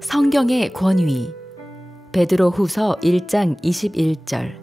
성경의 권위 베드로 후서 1장 21절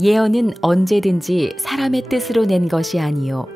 예언은 언제든지 사람의 뜻으로 낸 것이 아니요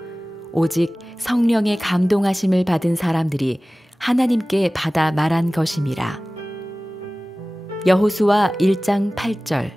오직 성령의 감동하심을 받은 사람들이 하나님께 받아 말한 것임이라. 여호수아 1장 8절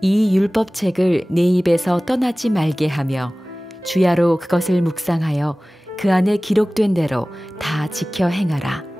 이 율법책을 내 입에서 떠나지 말게 하며 주야로 그것을 묵상하여 그 안에 기록된 대로 다 지켜 행하라.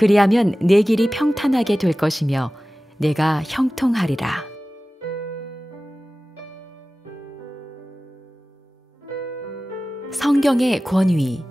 그리하면 내 길이 평탄하게 될 것이며 내가 형통하리라. 성경의 권위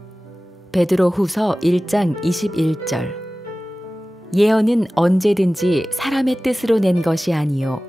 베드로 후서 1장 21절 예언은 언제든지 사람의 뜻으로 낸 것이 아니요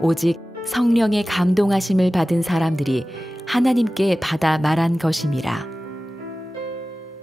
오직 성령의 감동하심을 받은 사람들이 하나님께 받아 말한 것임이라.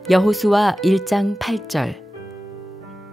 여호수아 1장 8절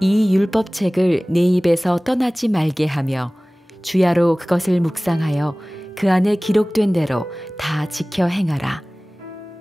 이 율법책을 내 입에서 떠나지 말게 하며 주야로 그것을 묵상하여 그 안에 기록된 대로 다 지켜 행하라.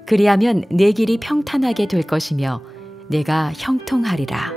그리하면 내 길이 평탄하게 될 것이며 내가 형통하리라.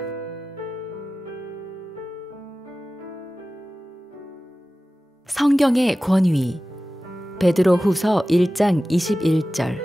성경의 권위 베드로 후서 1장 21절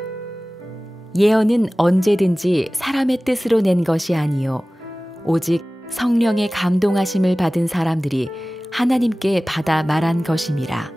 예언은 언제든지 사람의 뜻으로 낸 것이 아니요 오직 성령의 감동하심을 받은 사람들이 하나님께 받아 말한 것임이라.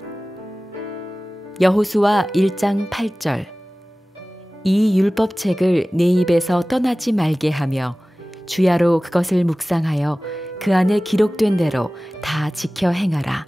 여호수아 1장 8절 이 율법책을 내 입에서 떠나지 말게 하며 주야로 그것을 묵상하여 그 안에 기록된 대로 다 지켜 행하라.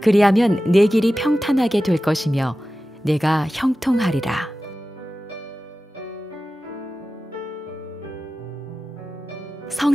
그리하면 내 길이 평탄하게 될 것이며 내가 형통하리라.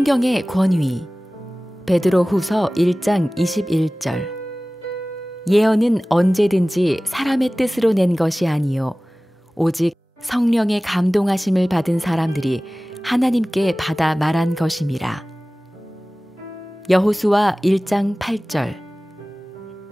성경의 권위 베드로 후서 1장 21절 예언은 언제든지 사람의 뜻으로 낸 것이 아니요 오직 성령의 감동하심을 받은 사람들이 하나님께 받아 말한 것임이라. 여호수아 1장 8절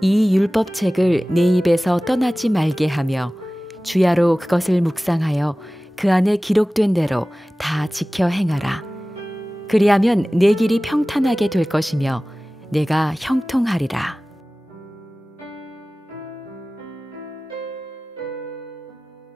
이 율법책을 내 입에서 떠나지 말게 하며 주야로 그것을 묵상하여 그 안에 기록된 대로 다 지켜 행하라. 그리하면 내 길이 평탄하게 될 것이며 내가 형통하리라.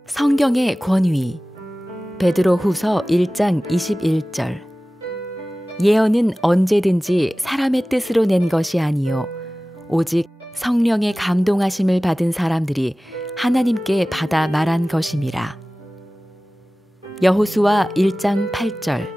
성경의 권위 베드로 후서 1장 21절 예언은 언제든지 사람의 뜻으로 낸 것이 아니요 오직 성령의 감동하심을 받은 사람들이 하나님께 받아 말한 것임이라. 여호수아 1장 8절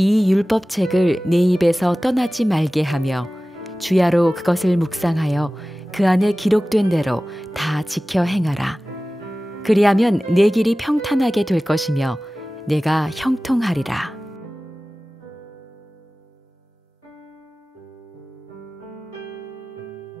이 율법책을 내 입에서 떠나지 말게 하며 주야로 그것을 묵상하여 그 안에 기록된 대로 다 지켜 행하라. 그리하면 내 길이 평탄하게 될 것이며 내가 형통하리라.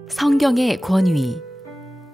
성경의 권위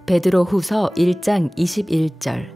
베드로 후서 1장 21절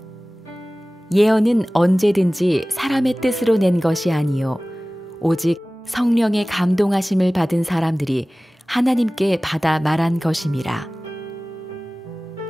예언은 언제든지 사람의 뜻으로 낸 것이 아니요 오직 성령의 감동하심을 받은 사람들이 하나님께 받아 말한 것임이라.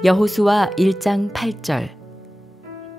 여호수아 1장 8절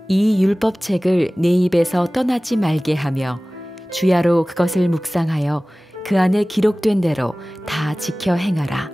이 율법책을 내 입에서 떠나지 말게 하며 주야로 그것을 묵상하여 그 안에 기록된 대로 다 지켜 행하라.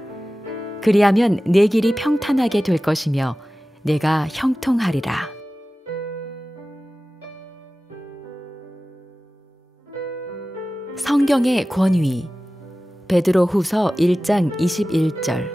그리하면 내 길이 평탄하게 될 것이며 내가 형통하리라. 성경의 권위 베드로 후서 1장 21절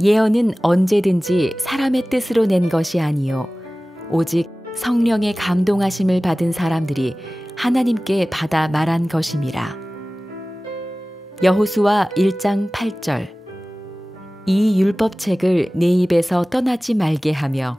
예언은 언제든지 사람의 뜻으로 낸 것이 아니요 오직 성령의 감동하심을 받은 사람들이 하나님께 받아 말한 것임이라. 여호수아 1장 8절 이 율법책을 내 입에서 떠나지 말게 하며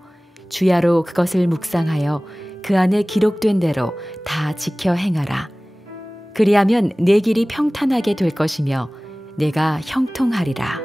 주야로 그것을 묵상하여 그 안에 기록된 대로 다 지켜 행하라. 그리하면 내 길이 평탄하게 될 것이며 내가 형통하리라.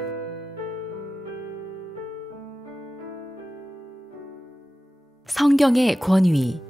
성경의 권위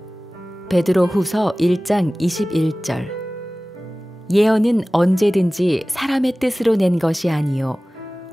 베드로 후서 1장 21절 예언은 언제든지 사람의 뜻으로 낸 것이 아니요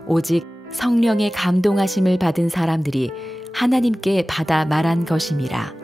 오직 성령의 감동하심을 받은 사람들이 하나님께 받아 말한 것임이라.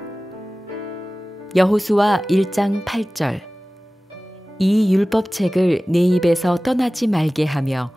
여호수아 1장 8절 이 율법책을 내 입에서 떠나지 말게 하며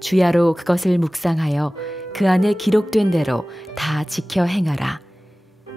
주야로 그것을 묵상하여 그 안에 기록된 대로 다 지켜 행하라.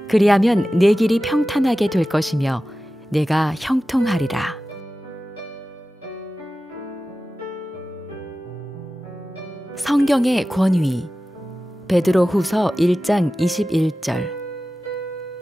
그리하면 내 길이 평탄하게 될 것이며 내가 형통하리라. 성경의 권위 베드로 후서 1장 21절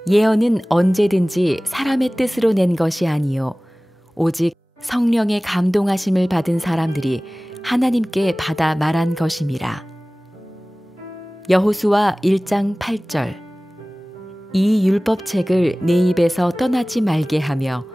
예언은 언제든지 사람의 뜻으로 낸 것이 아니요 오직 성령의 감동하심을 받은 사람들이 하나님께 받아 말한 것임이라. 여호수아 1장 8절 이 율법책을 내 입에서 떠나지 말게 하며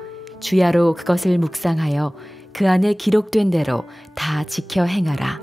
주야로 그것을 묵상하여 그 안에 기록된 대로 다 지켜 행하라.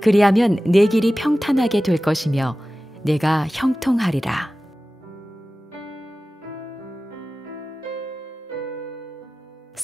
그리하면 내 길이 평탄하게 될 것이며 내가 형통하리라.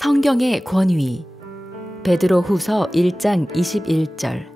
성경의 권위 베드로 후서 1장 21절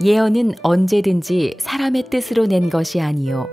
예언은 언제든지 사람의 뜻으로 낸 것이 아니요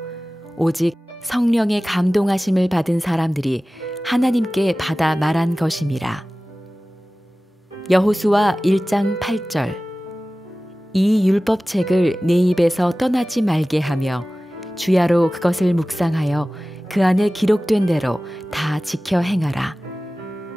오직 성령의 감동하심을 받은 사람들이 하나님께 받아 말한 것임이라. 여호수아 1장 8절 이 율법책을 내 입에서 떠나지 말게 하며 주야로 그것을 묵상하여 그 안에 기록된 대로 다 지켜 행하라.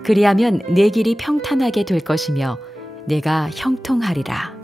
그리하면 내 길이 평탄하게 될 것이며 내가 형통하리라.